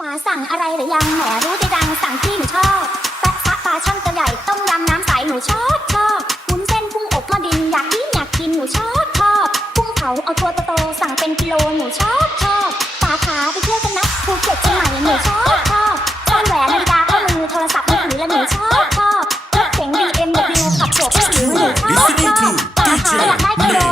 ป๋าสั่งอะไรหรือยังแหมรู้ใจดังสั่งที่หนูชอบแปะซะปลาช่อนตัวใหญ่ต้มยำน้ำใสหนูชอบชอบวุ้นเส้นพุ้งอบหม้อดินอยากกินอยากกินหนูชอบชอบกุ้งเผาเอาตัวโตๆสั่งเป็นกิโลหนูชอบชอบป๋าขาไปเที่ยวกันนะภูเก็ตเชียงใหม่หนูชอบชอบช่อนแหวนนาฬิกาข้อมือโทรศัพท์มือถือและหนูชอบ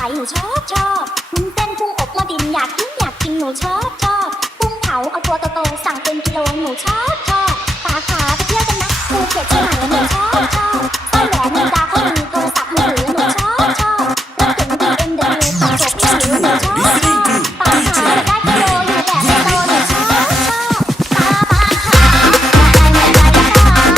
ส่หนูชอบชอบมุ้นเต้นกุ้งอบมาดินอยากกินอยากกินหนูชอบชอบกุ้งเผาเอาตัวโตๆสั่งเป็นกิโลหนูชอบชอบปาขาไปเที่ยวกันนะภูเก็ตชี่ไหนหนูชอบชอบสร้อแหวนนิดาเข้อมีโทรศัพท์มือถือหนูชอบชอบรถเก๋งดีเอ็นเดบิวต์ตัดผมหนูชอบชอบ